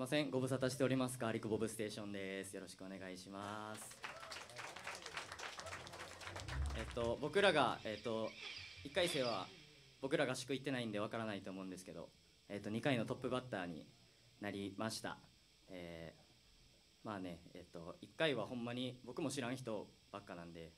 ません。ご無沙汰しております。ガーリックボブステーションです。よろしくお願いします。えっと僕らがえっと1回生は僕ら合宿行ってないんでわからないと思うんですけどえっと2回のトップバッターになりました。えーまあねえっと1回はほんまに僕も知らん人ばっかなんで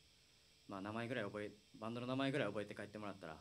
まあ名前ぐらい覚えバンドの名前ぐらい覚えて帰ってもらったら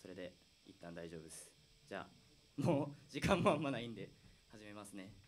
それで一旦大丈夫です。じゃあもう時間もあんまないんで始めますね。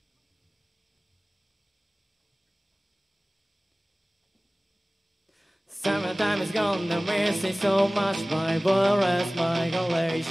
Summertime is gone, I'm missing so much My forest, my college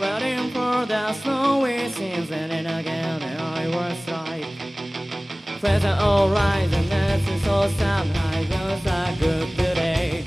Waiting for the snowy season And again I was right Friends are alright and that's so sad I guess a good today.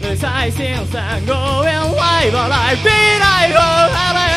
The sightseeing are going live But I feel I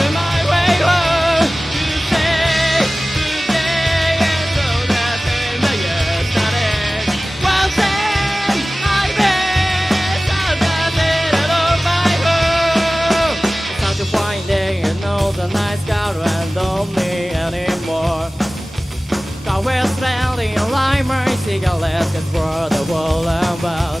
We're standing in line, my cigarettes get for the world. About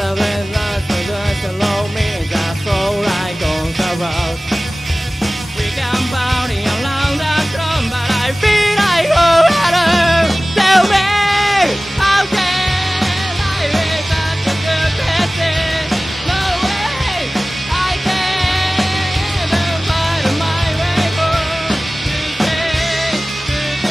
of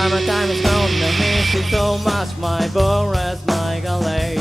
Summertime is gone, I miss you so much, my forest, my college.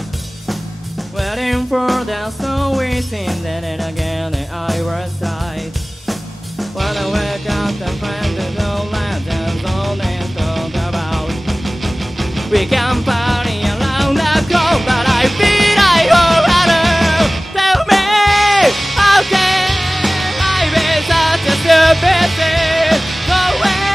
Waiting for the snowy scene, then and again and I was tight. When I wake up, the friends is all that there's they talk about. We can party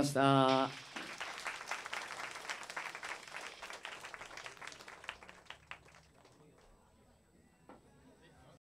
ました。